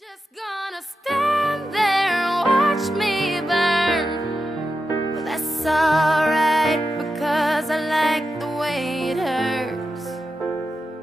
Just gonna stand there and watch me burn. Well, that's alright because I like the way it hurts.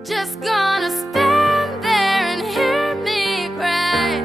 Just gonna stand there and hear me cry.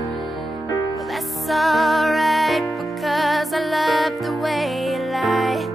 Well, that's alright because I love the way you lie.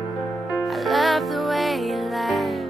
I love the way you lie.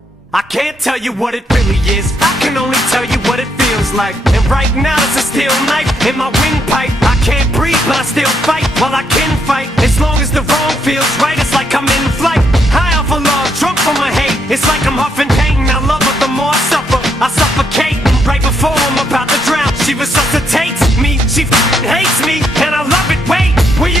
I can't tell you what it really is I can only tell you what it feels like Right now it's a steel knife in my windpipe. I can't breathe but I still fight. While I can fight. As long as the wrong feels right It's like I'm in flight. High off of love, drunk from my hate. It's like I'm huffing pain. I love her the more I suffer. I suffocate Right before I'm about to drown. She resuscitates me. She hates me And I love it. Wait, where you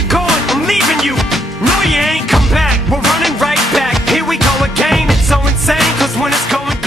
going? I'm leaving you. No you ain't, come back. We're running right back. Here we go again. It's so insane Cause when it's going